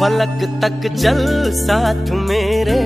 फलक तक चल साथ मेरे,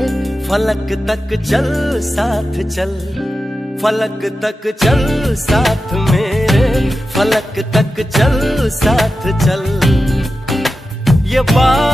फलक तक चल साथ चल। फलक तक चल साथ मेरे, फलक तक चल साथ चल। ये बादल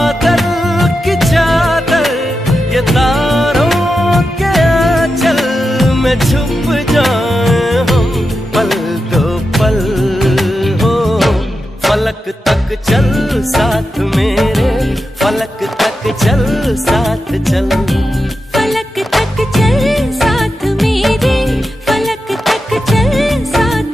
साथ चल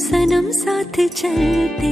सनम साथ चलते।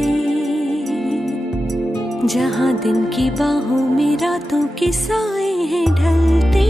जहाँ दिन की बाहों में रातों के साए हैं ढलते।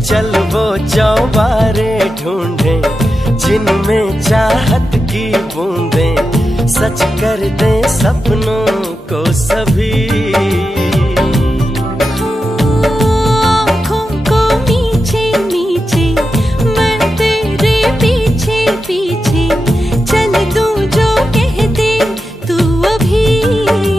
चल वो चौबारे ढूंढे, जिनमें चाहत की बूंदे। सच कर दे सपनों को सभी।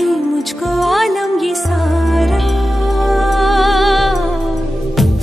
लगे मुझको आलम ये सारा।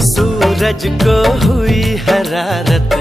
सूरज को हुई हरारत,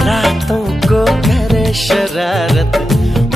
रातों को करे शरारत,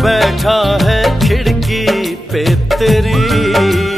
बैठा है खिड़की पे तेरी।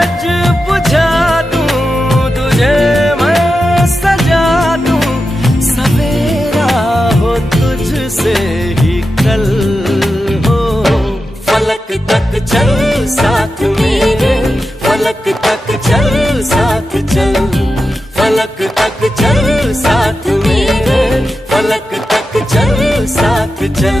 चल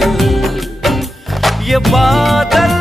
ये बादल